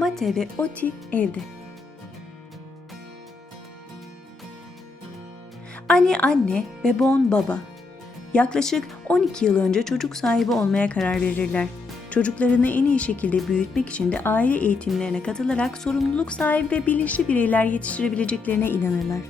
Mate ve Oti evde. Anne anne ve Bon baba. Yaklaşık 12 yıl önce çocuk sahibi olmaya karar verirler. Çocuklarını en iyi şekilde büyütmek için de aile eğitimlerine katılarak sorumluluk sahibi ve bilinçli bireyler yetiştirebileceklerine inanırlar.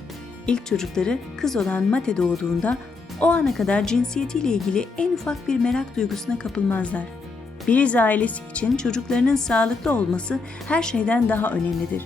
İlk çocukları kız olan Mate doğduğunda o ana kadar cinsiyetiyle ilgili en ufak bir merak duygusuna kapılmazlar. Biriz ailesi için çocuklarının sağlıklı olması her şeyden daha önemlidir.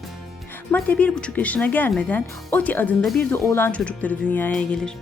Mate bir buçuk yaşına gelmeden Oti adında bir de oğlan çocukları dünyaya gelir.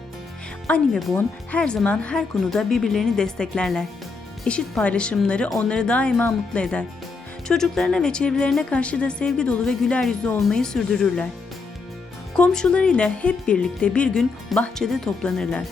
Annie ve Bon her zaman her konuda birbirlerini desteklerler. Eşit paylaşımları onları daima mutlu eder. Çocuklarına ve çevrelerine karşı da sevgi dolu ve güler yüzlü olmayı sürdürürler. Komşularıyla hep birlikte bir gün bahçede toplanırlar.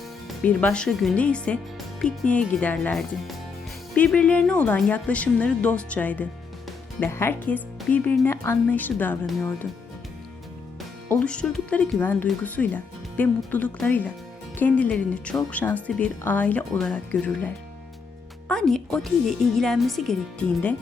Bir başka günde ise pikniğe giderlerdi. Birbirlerine olan yaklaşımları dostçaydı ve herkes birbirine anlayışlı davranıyordu. Oluşturdukları güven duygusuyla ve mutluluklarıyla kendilerini çok şanslı bir aile olarak görürler. Annie Oti ile ilgilenmesi gerektiğinde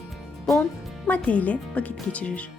Bon Mate ile vakit geçirir.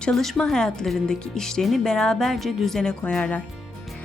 Çalışma hayatlarındaki işlerini beraberce düzene koyarlar.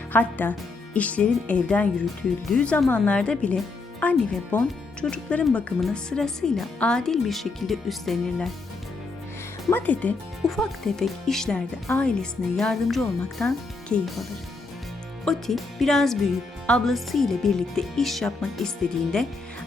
Hatta işlerin evden yürütüldüğü zamanlarda bile Annie ve Bon çocukların bakımını sırasıyla adil bir şekilde üstlenirler. Mate de ufak tefek işlerde ailesine yardımcı olmaktan keyif alır. Oti biraz büyüyüp ablasıyla birlikte iş yapmak istediğinde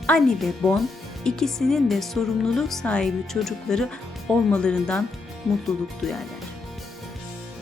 Annie ve Bon ikisinin de sorumluluk sahibi çocukları olmalarından mutluluk duyarlar.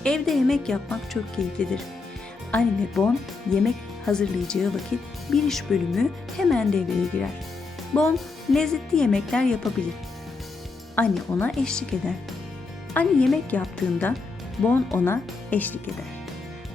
Evde yemek yapmak çok keyiflidir. Annie ve Bon yemek hazırlayacağı vakit bir iş bölümü hemen devreye girer. Bon lezzetli yemekler yapabilir. Annie ona eşlik eder. Annie yemek yaptığında Bon ona eşlik eder.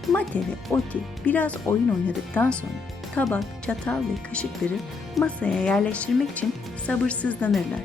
Mate ve Oti biraz oyun oynadıktan sonra tabak, çatal ve kaşıkları masaya yerleştirmek için sabırsızlanırlar.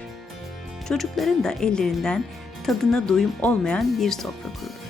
Çocukların da ellerinden tadına doyum olmayan bir sofra kurulur.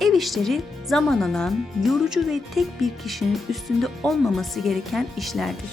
Ev işleri zaman alan, yorucu ve tek bir kişinin üstünde olmaması gereken işlerdir.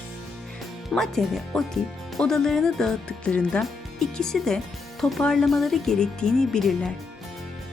Mate ve Oti odalarını dağıttıklarında ikisi de toparlamaları gerektiğini bilirler.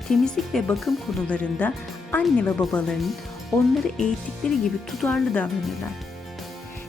Temizlik ve bakım konularında anne ve babalarının onları eğittikleri gibi tutarlı davranırlar.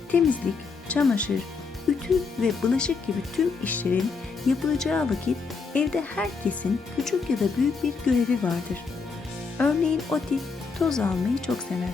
Temizlik, çamaşır, ütü ve bulaşık gibi tüm işlerin yapılacağı vakit evde herkesin küçük ya da büyük bir görevi vardır. Örneğin Oti toz almayı çok sever.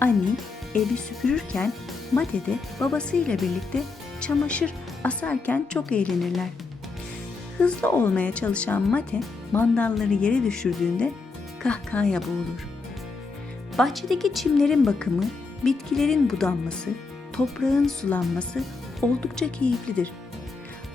Anne evi süpürürken Mate de babasıyla birlikte çamaşır asarken çok eğlenirler. Hızlı olmaya çalışan Mate mandalları yere düşürdüğünde kahkahaya boğulur. Bahçedeki çimlerin bakımı, bitkilerin budanması, toprağın sulanması oldukça keyiflidir.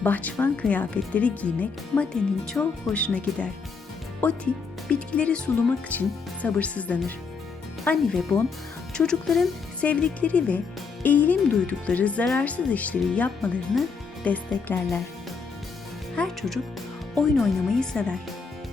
Bahçıvan kıyafetleri giymek Mate'nin çok hoşuna gider. Oti bitkileri sulamak için sabırsızlanır. Annie ve Bon çocukların sevdikleri ve eğilim duydukları zararsız işleri yapmalarını desteklerler. Her çocuk oyun oynamayı sever.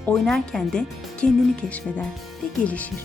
Oynarken de kendini keşfeder ve gelişir.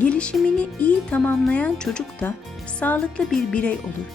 Gelişimini iyi tamamlayan çocuk da sağlıklı bir birey olur.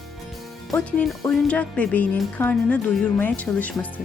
Oti'nin oyuncak bebeğinin karnını doyurmaya çalışması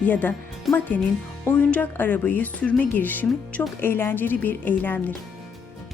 ya da Mate'nin oyuncak arabayı sürme girişimi çok eğlenceli bir eylemdir.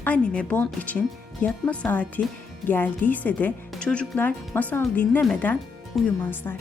Anne ve Bon için yatma saati geldiyse de çocuklar masal dinlemeden uyumazlar.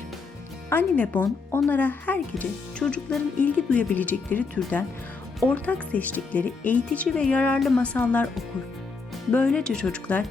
Anne ve Bon onlara her gece çocukların ilgi duyabilecekleri türden ortak seçtikleri eğitici ve yararlı masallar okur. Böylece çocuklar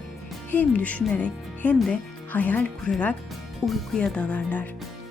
hem düşünerek hem de hayal kurarak uykuya dalarlar.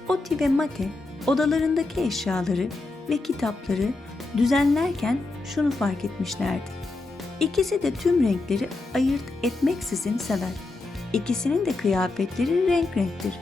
Oti ve Mate odalarındaki eşyaları ve kitapları düzenlerken şunu fark etmişlerdi. İkisi de tüm renkleri ayırt etmeksizin sever. İkisinin de kıyafetleri renk renktir.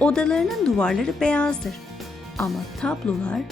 Odalarının duvarları beyazdır. Ama tablolar,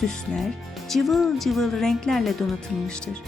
süsler cıvıl cıvıl renklerle donatılmıştır.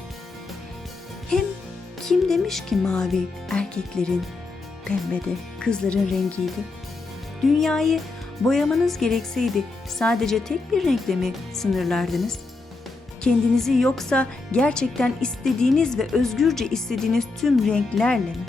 Hem kim demiş ki mavi erkeklerin, pembe de kızların rengiydi. Dünyayı boyamanız gerekseydi sadece tek bir renkle mi sınırlardınız? Kendinizi yoksa gerçekten istediğiniz ve özgürce istediğiniz tüm renklerle mi?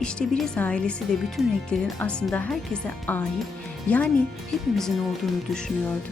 İşte Biriz ailesi de bütün renklerin aslında herkese ait yani hepimizin olduğunu düşünüyordu.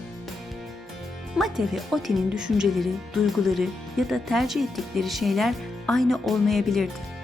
Mate ve Oti'nin düşünceleri, duyguları ya da tercih ettikleri şeyler aynı olmayabilirdi.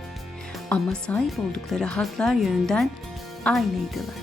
Ama sahip oldukları haklar yönünden aynıydılar.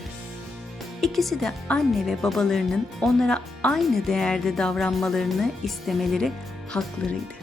İkisi de anne ve babalarının onlara aynı değerde davranmalarını istemeleri haklarıydı.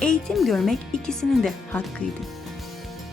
Eğitim görmek ikisinin de hakkıydı.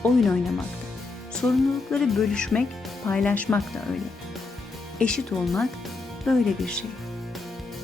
Oyun oynamak sorumlulukları bölüşmek, paylaşmak da öyle. Eşit olmak böyle bir şey.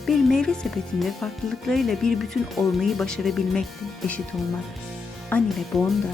Bir meyve sepetinde farklılıklarıyla bir bütün olmayı başarabilmekti eşit olmak. Anne ve Bon da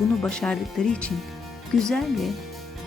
bunu başardıkları için güzel ve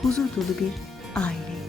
huzur dolu bir aileydi.